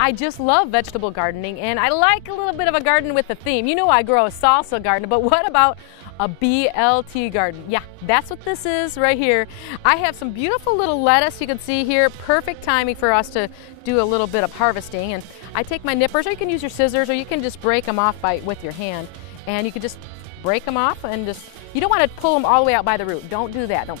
I just love vegetable gardening and I like a little bit of a garden with a theme. You know I grow a salsa garden, but what about a BLT garden? Yeah, that's what this is right here. I have some beautiful little lettuce you can see here. Perfect timing for us to do a little bit of harvesting. And I take my nippers, or you can use your scissors, or you can just break them off by with your hand. And you can just break them off and just, you don't want to pull them all the way out by the root. Don't do that. Don't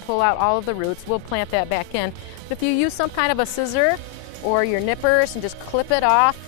pull out all of the roots. We'll plant that back in. But if you use some kind of a scissor, or your nippers and just clip it off.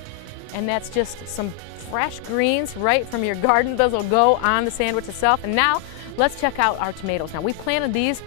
And that's just some fresh greens right from your garden. Those will go on the sandwich itself. And now let's check out our tomatoes. Now we planted these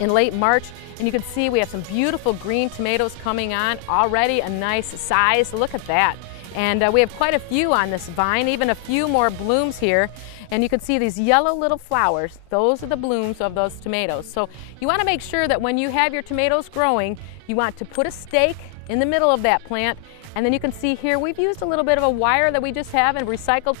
in late March and you can see we have some beautiful green tomatoes coming on already a nice size. Look at that. And uh, we have quite a few on this vine, even a few more blooms here. And you can see these yellow little flowers. Those are the blooms of those tomatoes. So you want to make sure that when you have your tomatoes growing, you want to put a stake in the middle of that plant. And then you can see here, we've used a little bit of a wire that we just have, a recycled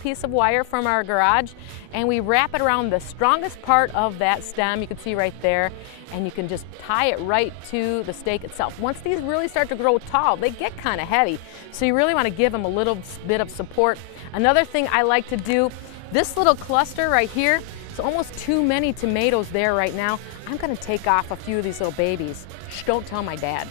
piece of wire from our garage, and we wrap it around the strongest part of that stem, you can see right there, and you can just tie it right to the stake itself. Once these really start to grow tall, they get kind of heavy, so you really want to give them a little bit of support. Another thing I like to do, this little cluster right here, it's almost too many tomatoes there right now. I'm gonna take off a few of these little babies. Shh, don't tell my dad.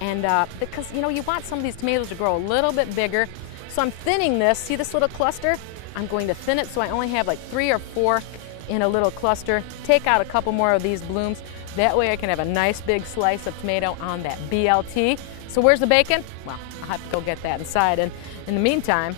And uh, because, you know, you want some of these tomatoes to grow a little bit bigger. So I'm thinning this, see this little cluster? I'm going to thin it so I only have like three or four in a little cluster. Take out a couple more of these blooms. That way I can have a nice big slice of tomato on that BLT. So where's the bacon? Well, I'll have to go get that inside. And in the meantime,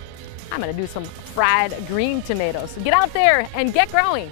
I'm gonna do some fried green tomatoes. Get out there and get growing.